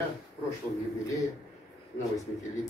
В прошлом юбилее на 80-летие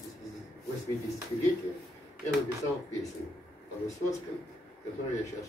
80 я написал песню о Высоцком, которую я сейчас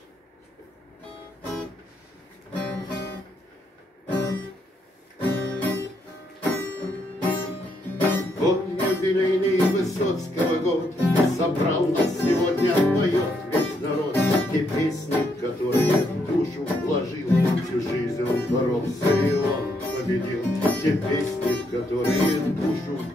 Вот юбилейный Высоцкого год Собрал нас сегодня, поет весь народ. Те песни, которые душу вложил Всю жизнь он боролся и он победил. Те песни, в которые душу вложил Всю жизнь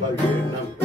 Barina